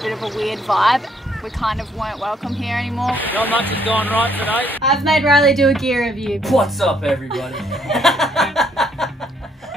a bit of a weird vibe. We kind of weren't welcome here anymore. Not much has gone right today. I've made Riley do a gear review. What's up, everybody?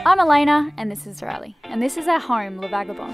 I'm Elayna, and this is Riley, and this is our home, La Vagabonde.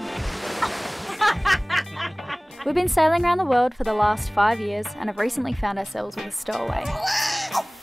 We've been sailing around the world for the last five years and have recently found ourselves with a stowaway.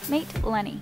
Meet Lenny.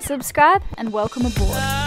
Subscribe and welcome aboard.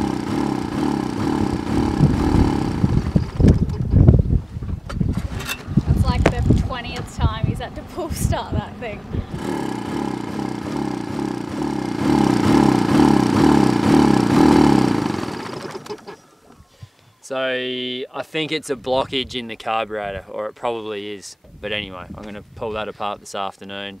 Think it's a blockage in the carburetor, or it probably is. But anyway, I'm going to pull that apart this afternoon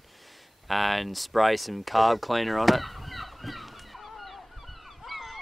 and spray some carb cleaner on it.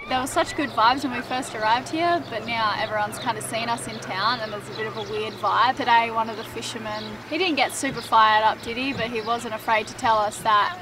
There were such good vibes when we first arrived here, but now everyone's kind of seen us in town and there's a bit of a weird vibe. Today, one of the fishermen, he didn't get super fired up, did he? But he wasn't afraid to tell us that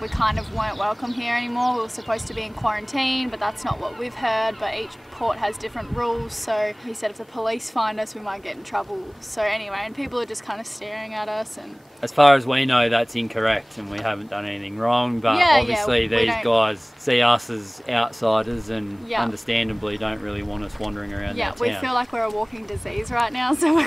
we kind of weren't welcome here anymore. We were supposed to be in quarantine, but that's not what we've heard. But each port has different rules, so he said if the police find us, we might get in trouble. So anyway, and people are just kind of staring at us and As far as we know, that's incorrect and we haven't done anything wrong. But Yeah, yeah, obviously, we these guys see us as outsiders and Yeah. understandably don't really want us wandering around yeah, we town. feel like we're a walking disease right now, so we're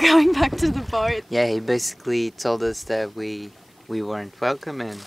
going back to the boat. Yeah, he basically told us that we we weren't welcome and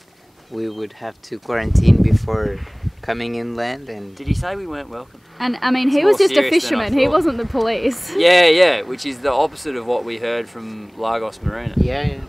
we would have to quarantine before coming inland and Did he say we weren't welcome? And I mean, he It's was just a serious than I fisherman. He wasn't the police. Yeah, yeah, which is the opposite of what we heard from Lagos Marina. yeah, yeah.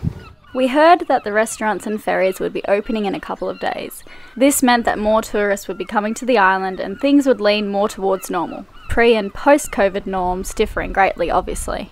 We heard that the restaurants and ferries would be opening in a couple of days. This meant that more tourists would be coming to the island and things would lean more towards normal. Pre and post COVID norms differing greatly, obviously.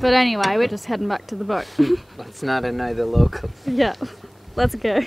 But anyway, we're just heading back to the boat. Let's not annoy the locals. yeah, let's go.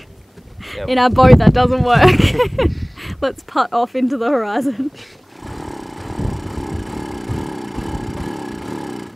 Yep. In our boat that doesn't work. let's putt off into the horizon.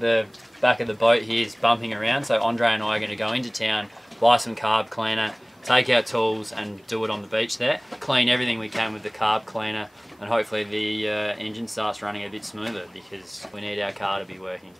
the back of the boat here is bumping around, so Andre and I are going to go into town, buy some carb cleaner, take our tools and do it on the beach there. Clean everything we can with the carb cleaner, and hopefully the uh, engine starts running a bit smoother because we need our car to be working.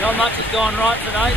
Not much has gone right today.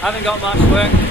Haven't got much work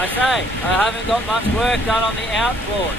I say, I haven't got much work done on the outboard.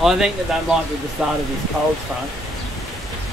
I think that that might be the start of this cold front,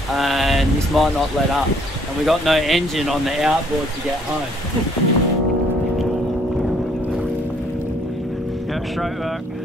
and this might not let up. And we got no engine on the outboard to get home. Go straight back.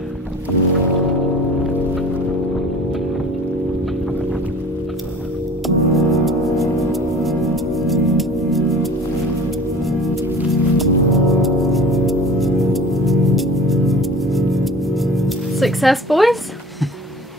Success, boys?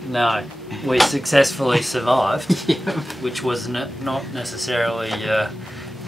No, we successfully survived, which was ne- not necessarily uh,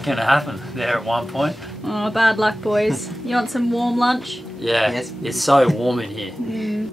going to happen there at one point. Oh, bad luck, boys. You want some warm lunch? Yeah, Yes. it's so warm in here. Mm.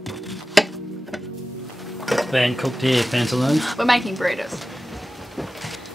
It's been cooked here, pantaloons. We're making burritos.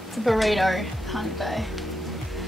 It's a burrito hunt day.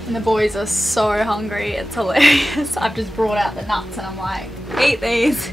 And the boys are so hungry, it's hilarious. I've just brought out the nuts and I'm like, eat these,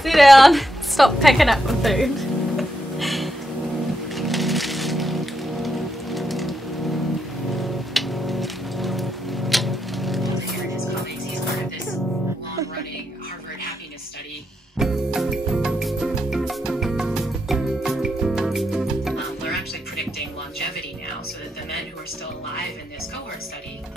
sit down, stop pecking at my food.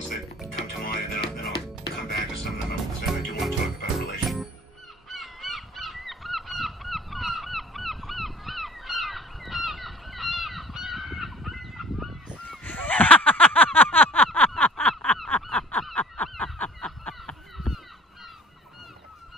things that come to mind, and then I'll, then I'll come back to some of them because I do want to talk about relation.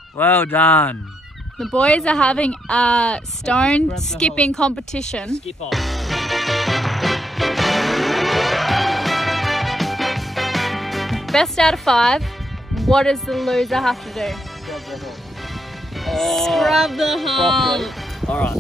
well done. The boys are having a stone skipping competition. Skip off. Best out of five. What does the loser have to do? Oh, Scrub the oh. properly. hull. All right.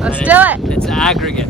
Let's And do it. It's aggregate.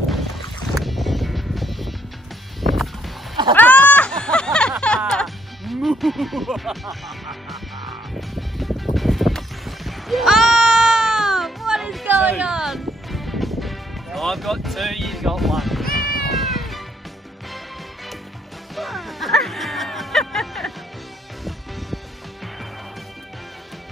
Oh, what is going on? Oh, I've got two, you've got one.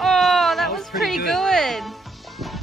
Oh, that was pretty pretty good.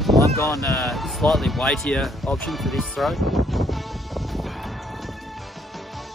good. I've gone a slightly weightier option for this throw.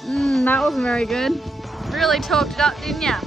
Mm, that wasn't very good. Really talked it up, didn't ya?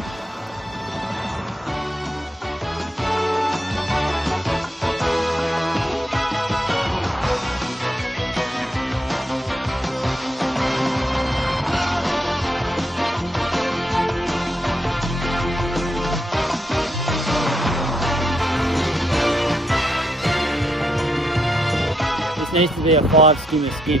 Needs to be a five skimmer skim.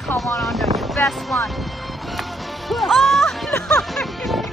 Come on, Andre, your best one. Oh no!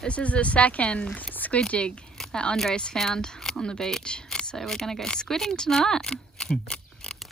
This is the second squid jig that Andre's found on the beach. So we're gonna go squidding tonight. Hmm.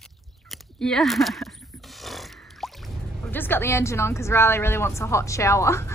yeah. We've just got the engine on because Riley really wants a hot shower.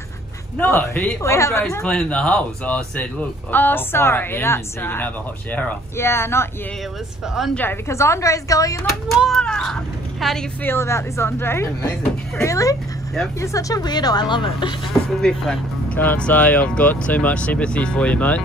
No, he, We Andre's cleaning the hull, so I said, look, I'll, Oh, I'll fire up sorry, the engine that's so you right. can have a hot shower off. Yeah, not you. It was for Andre because Andre's going in the water. How do you feel about this, Andre? Amazing. Really? Yep. You're such a weirdo. I love it. This will be fun. Can't say I've got too much sympathy for you, mate.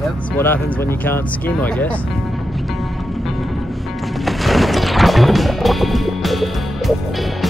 Yep. It's what happens when you can't skim, I guess. Very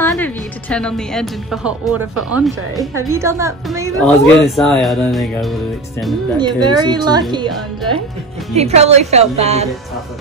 kind of you to turn on the engine for hot water for Andre. Have you done that for me before? I was going to say, I don't think I would have extended that You're courtesy very to lucky, you. Andre. He probably felt bad.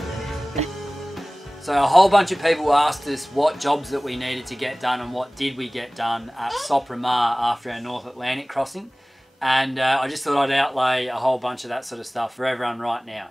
So a whole bunch of people asked us what jobs that we needed to get done and what did we get done at Sopromar after our North Atlantic crossing. And uh, I just thought I'd outlay a whole bunch of that sort of stuff for everyone right now.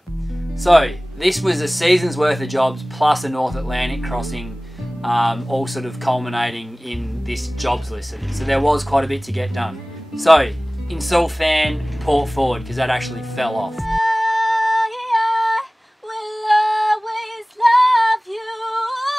So this was a season's worth of jobs plus a North Atlantic crossing, um, all sort of culminating in this jobs list. So there was quite a bit to get done. So install fan, port forward because that actually fell off.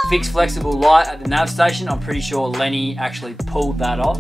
Fix flexible light at the nav station. I'm pretty sure Lenny actually pulled that off.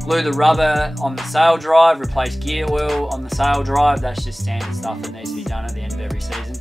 Glue the rubber on the sail drive, replace gear oil on the sail drive. That's just standard stuff that needs to be done at the end of every season.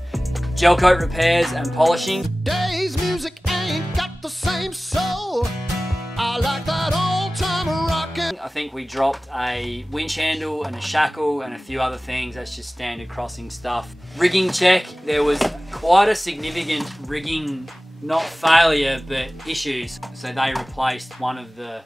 Gel coat repairs and polishing. Today's music ain't got the same soul. I like that old time rockin'. I think we dropped a winch handle and a shackle and a few other things. That's just standard crossing stuff. Rigging check. There was quite a significant rigging, not failure, but issues. So they replaced one of the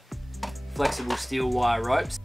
flexible steel wire ropes.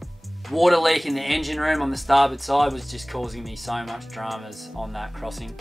Water leak in the engine room on the starboard side was just causing me so much dramas on that crossing.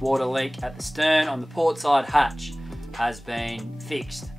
Water leak at the stern on the port side hatch has been fixed.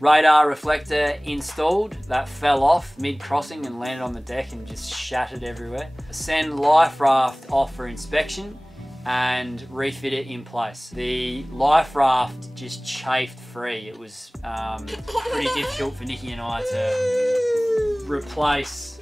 Radar reflector installed, that fell off mid-crossing and landed on the deck and just shattered everywhere. Send life raft off for inspection and refit it in place. The life raft just chafed free. It was um, pretty difficult for Nikki and I to replace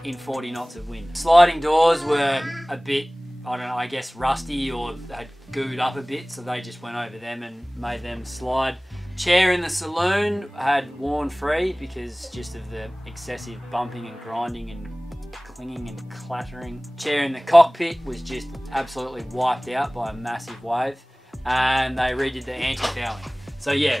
in 40 knots of wind. Sliding doors were a bit, I don't know, I guess rusty or had gooed up a bit, so they just went over them and made them slide. Chair in the saloon had worn free because just of the excessive bumping and grinding and clinging and clattering. Chair in the cockpit was just absolutely wiped out by a massive wave and they redid the anti-fouling. So yeah,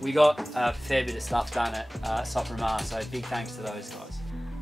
we got a fair bit of stuff done at uh, Sopromar, so big thanks to those guys.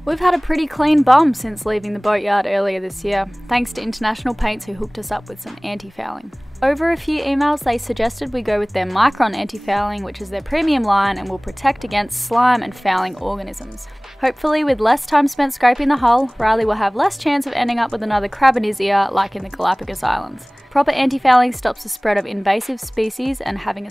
We've had a pretty clean bum since leaving the boatyard earlier this year, thanks to International Paints who hooked us up with some anti-fouling. Over a few emails they suggested we go with their Micron anti-fouling which is their premium line and will protect against slime and fouling organisms. Hopefully with less time spent scraping the hull, Riley will have less chance of ending up with another crab in his ear like in the Galapagos Islands. Proper anti-fouling stops the spread of invasive species and having a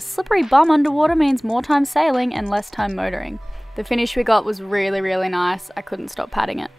slippery bum underwater means more time sailing and less time motoring. The finish we got was really, really nice. I couldn't stop patting it.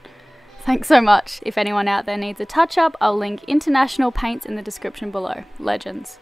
Thanks so much. If anyone out there needs a touch up, I'll link International Paints in the description below. Legends.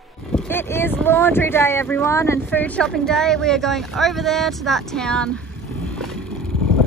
It is laundry day, everyone, and food shopping day. We are going over there to that town.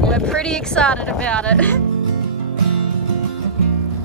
We're pretty excited about it.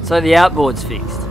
So the outboard's fixed.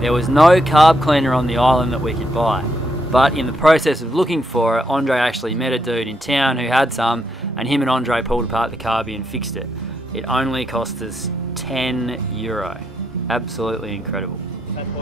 There was no carb cleaner on the island that we could buy. But in the process of looking for it, Andre actually met a dude in town who had some, and him and Andre pulled apart the carby and fixed it. It only cost us 10 euro. Absolutely incredible.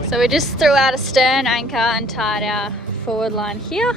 So we just threw out a stern anchor and tied our forward line here.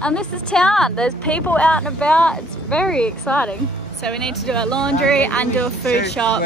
And this is town. There's people out and about. It's very exciting. So we need to do our laundry and do a food shop.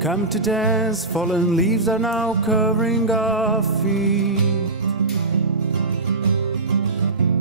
Come to dance, fallen leaves are now covering our feet.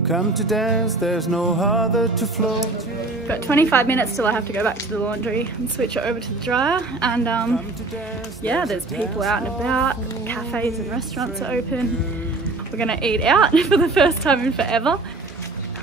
Come to dance, there's no other to float. Got 25 minutes till I have to go back to the laundry and switch it over to the dryer. And um, Come to dance, yeah, there's people out and about. Cafes and restaurants are open. We're gonna eat out for the first time in forever.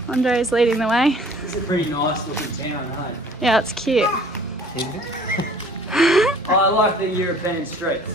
Andre is leading the way. This is a pretty nice looking town, hey? Yeah, it's cute. I like the European streets.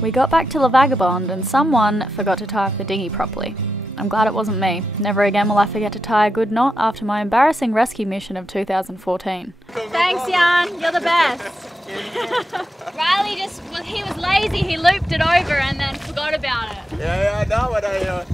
We got back to La Vagabonde and someone forgot to tie up the dinghy properly. I'm glad it wasn't me. Never again will I forget to tie a good knot after my embarrassing rescue mission of 2014. Thanks, Jan. You're the best. Riley just, well, he was lazy. He looped it over and then forgot about it. Yeah, yeah, no, but I, uh,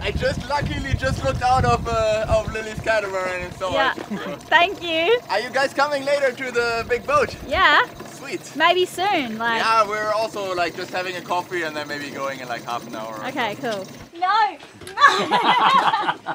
I just luckily just looked out of uh, of Lily's catamaran and saw Yeah. it. So. Thank you. Are you guys coming later to the big boat? Yeah, Sweet. maybe soon. Like, Yeah, we're also like just having a coffee and then maybe going in like half an hour. okay, so. cool. No, no,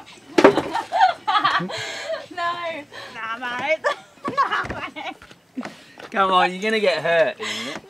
no, nah, mate. Nah, mate. Come on, you're gonna get hurt.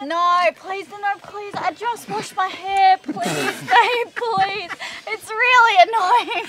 No, please, no, no, please. I just washed my hair. Please, babe, please. It's really annoying.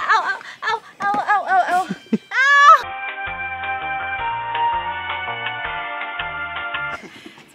Ow, ow, ow, ow, ow, ow, ow. Ah!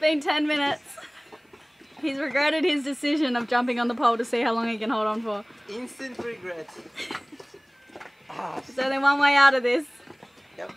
Been 10 minutes. He's regretted his decision of jumping on the pole to see how long he can hold on for. Instant regret. There's only one way out of this. Yep.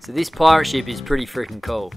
so this pirate ship is pretty freaking cool.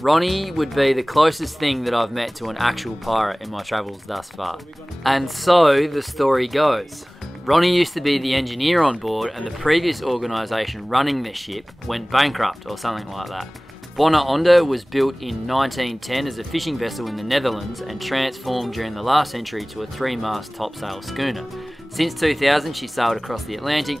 Ronnie would be the closest thing that I've met to an actual pirate in my travels thus far. And so the story goes. Ronnie used to be the engineer on board and the previous organisation running the ship went bankrupt or something like that. Buona Onda was built in 1910 as a fishing vessel in the Netherlands and transformed during the last century to a three-mast topsail schooner. Since 2000 she sailed across the Atlantic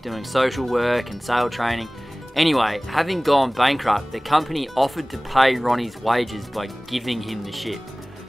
doing social work and sail training Anyway, having gone bankrupt, the company offered to pay Ronnie's wages by giving him the ship.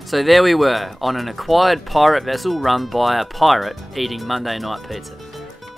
So there we were, on an acquired pirate vessel run by a pirate, eating Monday night pizza.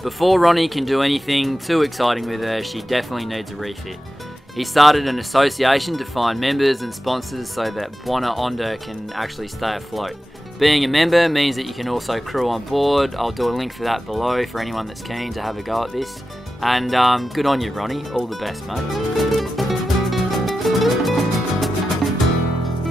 Before Ronnie can do anything too exciting with her, she definitely needs a refit. He started an association to find members and sponsors so that Buona Onda can actually stay afloat. Being a member means that you can also crew on board. I'll do a link for that below for anyone that's keen to have a go at this. And um, good on you, Ronnie. All the best, mate.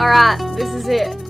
Alright, this is it.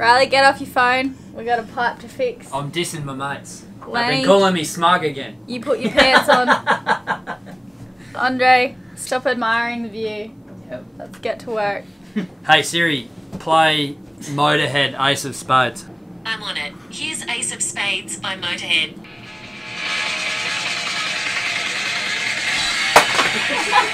Riley, get off your phone. We got a pipe to fix. I'm dissing my mates. They've been calling me smug again. You put your pants on. Andre, stop admiring the view. Yep. Let's get to work. Hey Siri, play Motorhead Ace of Spades. I'm on it. Here's Ace of Spades by Motorhead.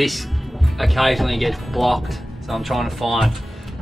This occasionally gets blocked, so I'm trying to find.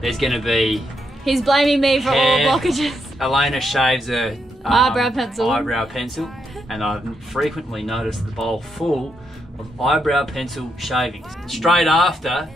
There's going to be He's blaming me for all blockages. Elayna shaves her um, Eyebrow pencil. Eyebrow pencil. and I've frequently noticed the bowl full of eyebrow pencil shavings. Straight after,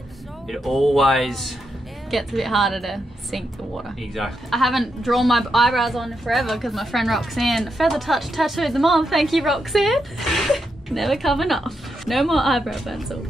it always Gets a bit harder to sink the water. exactly. I haven't drawn my eyebrows on forever because my friend Roxanne feather touch tattooed them on. Thank you, Roxanne. Never coming off. No more eyebrow pencil.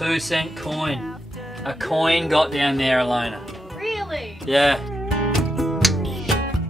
Two cent coin. A coin got down there, Alona. Really? Yeah.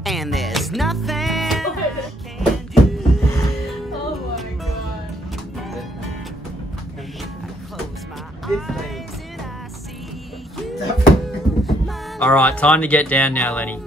And there's nothing. Oh my god. Close my eyes and I see you. All right, time to get down now, Lenny.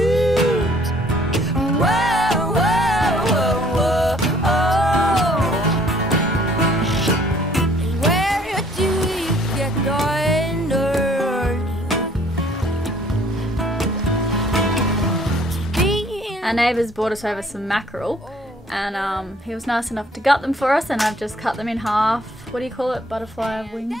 Neighbours brought us over some mackerel and um, he was nice enough to gut them for us and I've just cut them in half. What do you call it? Butterfly wing?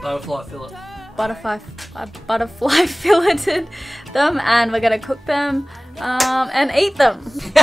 Butterfly fillet. Butterfly, uh, butterfly filleted them and we're gonna cook them um, and eat them.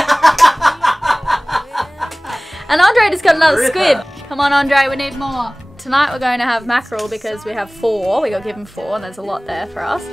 and Andre just got another squid. Come on Andre, we need more. Tonight we're going to have mackerel because we have four. We got given four and there's a lot there for us.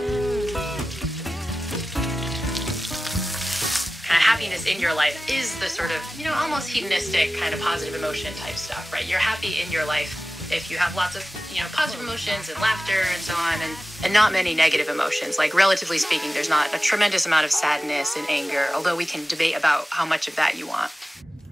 Happiness in your life is the sort of, you know, almost hedonistic kind of positive emotion type stuff, right? You're happy in your life if you have lots of, you know, positive emotions and laughter and so on, and, and not many negative emotions. Like, relatively speaking, there's not a tremendous amount of sadness and anger, although we can debate about how much of that you want.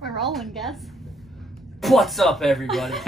We're rolling, guys. What's up, everybody?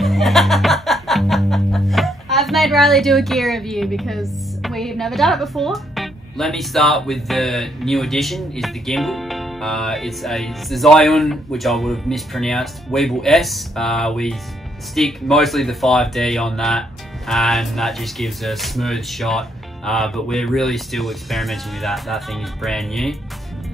I've made Riley do a gear review because we've never done it before. Let me start with the new addition, is the gimbal. Uh, it's a Zion, which I would have mispronounced, Weebill S. Uh, we stick mostly the 5D on that, and that just gives a smooth shot. Uh, but we're really still experimenting with that. That thing is brand new.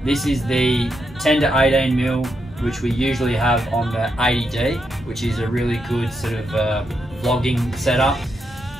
This is the 10 to 18 mil, which we usually have on the 80D, which is a really good sort of uh, vlogging setup.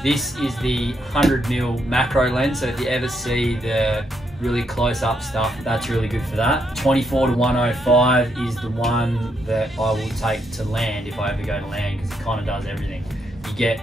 This is the 100 mil macro lens, so if you ever see the really close up stuff, that's really good for that. 24 to 105 is the one that I will take to land if I ever go to land because it kind of does everything. You get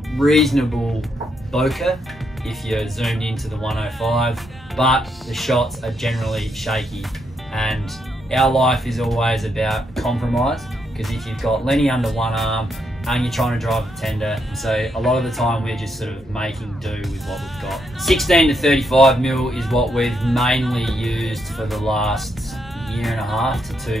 reasonable bokeh if you're zoomed into the 105, but the shots are generally shaky. And our life is always about compromise because if you've got Lenny under one arm and you're trying to drive a tender, so a lot of the time we're just sort of making do with what we've got. 16 to 35 mil is what we've mainly used for the last year and a half to two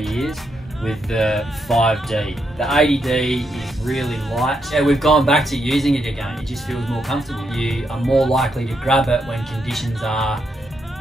years with the 5D. The 80D is really light. Yeah, we've gone back to using it again. It just feels more comfortable. You are more likely to grab it when conditions are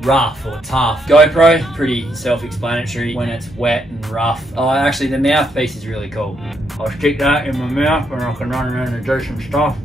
rough or tough. GoPro, pretty self-explanatory when it's wet and rough. Oh, actually the mouthpiece is really cool. I'll stick that in my mouth and I can run around and do some stuff.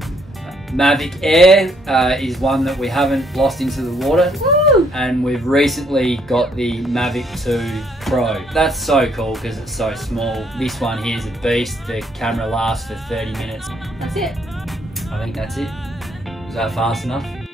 Mavic Air uh, is one that we haven't lost into the water and we've recently got the Mavic 2 Pro. That's so cool because it's so small. This one here is a beast. The camera lasts for 30 minutes. That's it. I think that's it. Was that fast enough?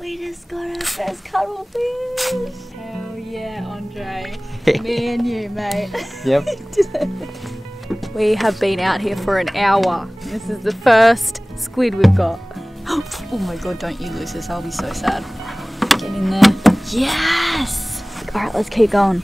We just got our first cuttlefish. Hell yeah, Andre. Me and you, mate. Yep. We have been out here for an hour. This is the first squid we've got. Oh my god, don't you lose this. I'll be so sad. Get in there. Yes! Alright, let's keep going.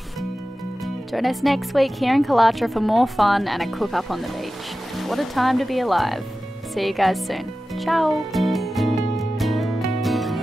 Join us next week here in Culatra for more fun and a cook up on the beach. What a time to be alive. See you guys soon. Ciao!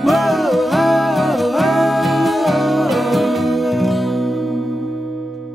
whoa. whoa.